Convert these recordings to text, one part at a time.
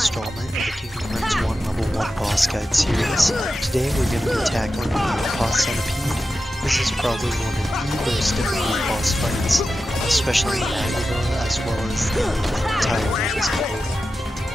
installment of the Kingdom Hearts 1 Level 1 Boss Guide series. Today we're going to be tackling the Pot Centipede. This is probably one of the most difficult boss fights, especially in Agrabah as well as the entire game. level.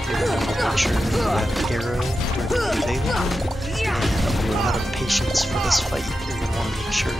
You're going to make sure that you have aero readily available, and a lot of patience for this fight. You're going to want to make sure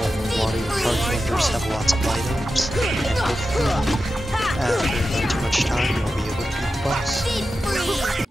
your party members have lots of items, and hopefully after not too much time you'll be able to beat the boss.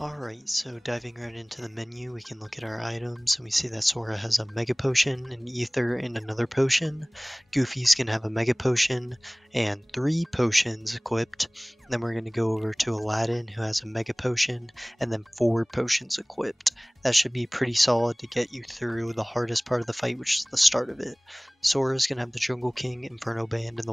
Alright, so diving right into the menu, we can look at our items, and we see that Sora has a Mega Potion, an Ether, and another potion. Goofy's gonna have a Mega Potion and three potions equipped. Then we're gonna go over to Aladdin, who has a Mega Potion, and then four potions equipped. That should be pretty solid to get you through the hardest part of the fight, which is the start of it. Sora's gonna have the Jungle King, Inferno Band, and the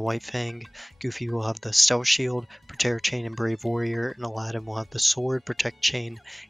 White Fang. Goofy will have the Stealth Shield, Protect Chain, and Brave Warrior, and Aladdin will have the Sword, Protect Chain,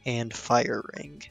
and Fire Ring.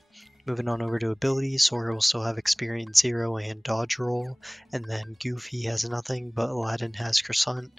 Moving on over to abilities, Sora will still have Experience Zero and Dodge Roll, and then Goofy has nothing, but Aladdin has Croissant,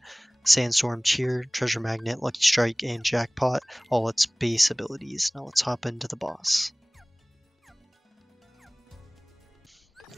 Sandstorm Cheer, Treasure Magnet, Lucky Strike, and Jackpot, all its base abilities. Now let's hop into the boss.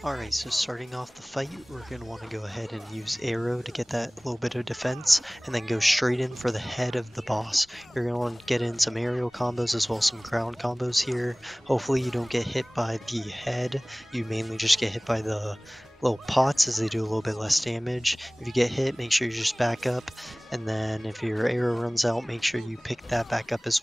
Alright, so starting off the fight, we're going to want to go ahead and use Aero to get that little bit of defense, and then go straight in for the head of the boss. You're going to want to get in some aerial combos as well as some ground combos here. Hopefully you don't get hit by the head, you mainly just get hit by the little pots as they do a little bit less damage. If you get hit, make sure you just back up, and then if your aero runs out, make sure you pick that back up as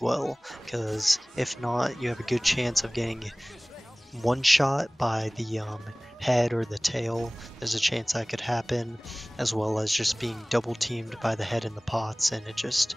well, because if not, you have a good chance of getting one shot by the um, head or the tail, there's a chance that could happen, as well as just being double teamed by the head and the pots, and it just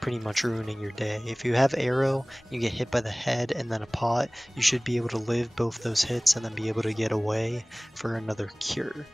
pretty much ruining your day. If you have aero, you get hit by the head and then a pot, you should be able to live both those hits and then be able to get away for another cure.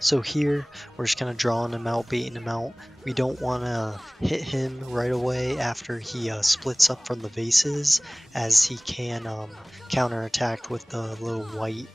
So here, we're just kind of drawing him out, baiting him out. We don't want to hit him right away after he uh, splits up from the vases, as he can um, counterattack with the little white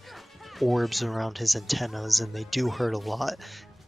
orbs around his antennas and they do hurt a lot.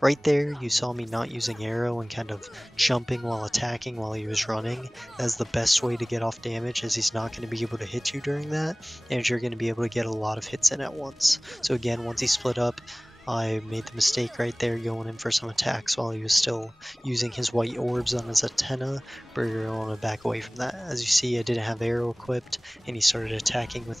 Right there, you saw me not using aero and kind of jumping while attacking while he was running. That's the best way to get off damage as he's not going to be able to hit you during that, and you're going to be able to get a lot of hits in at once. So again, once he split up, I made the mistake right there going in for some attacks while he was still using his white orbs on his antenna, but you're going to back away from that. As you see, I didn't have aero equipped, and he started attacking with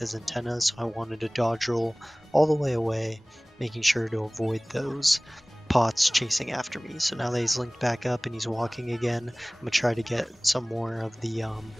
his antenna, so I wanted to dodge roll all the way away, making sure to avoid those pots chasing after me. So now that he's linked back up and he's walking again, I'm going to try to get some more of the um,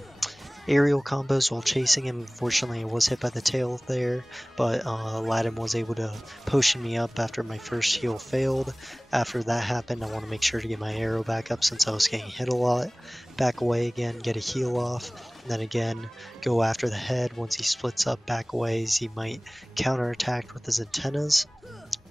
aerial combos while chasing him. Unfortunately, I was hit by the tail there, but uh, Aladdin was able to potion me up after my first heal failed. After that happened, I want to make sure to get my aero back up since I was getting hit a lot. Back away again, get a heal off, and then again go after the head. Once he splits up back away, he might counterattack with his antennas.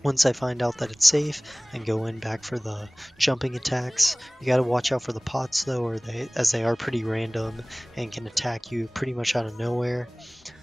Once I find out that it's safe, and go in back for the jumping attacks. You gotta watch out for the pots though, or they, as they are pretty random and can attack you pretty much out of nowhere.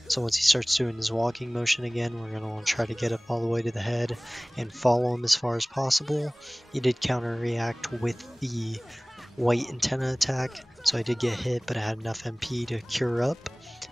So once he starts doing his walking motion again, we're going to want to try to get up all the way to the head and follow him as far as possible. He did counter react with the white antenna attack, so I did get hit, but I had enough MP to cure up,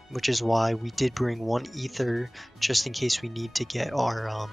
which is why we did bring one ether just in case we need to get our um,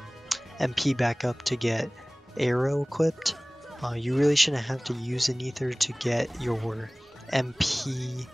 MP back up to get aero equipped. Uh, you really shouldn't have to use an ether to get your MP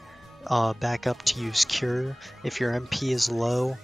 uh, back up to use cure. If your MP is low,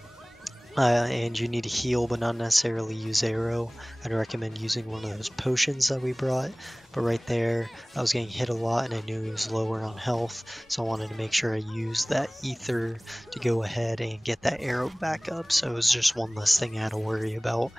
uh, and you need to heal but not necessarily use aero, I'd recommend using one of those potions that we brought. But right there, I was getting hit a lot and I knew he was lower on health, so I wanted to make sure I used that ether to go ahead and get that aero back up, so it was just one less thing I had to worry about.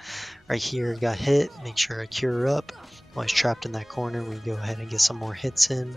Right here, got hit, make sure I cure up. While he's trapped in that corner, we go ahead and get some more hits in.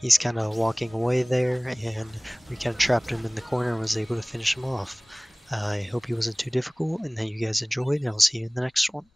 He's kind of walking away there, and we kind of trapped him in the corner and was able to finish him off. I hope he wasn't too difficult and that you guys enjoyed, and I'll see you in the next one.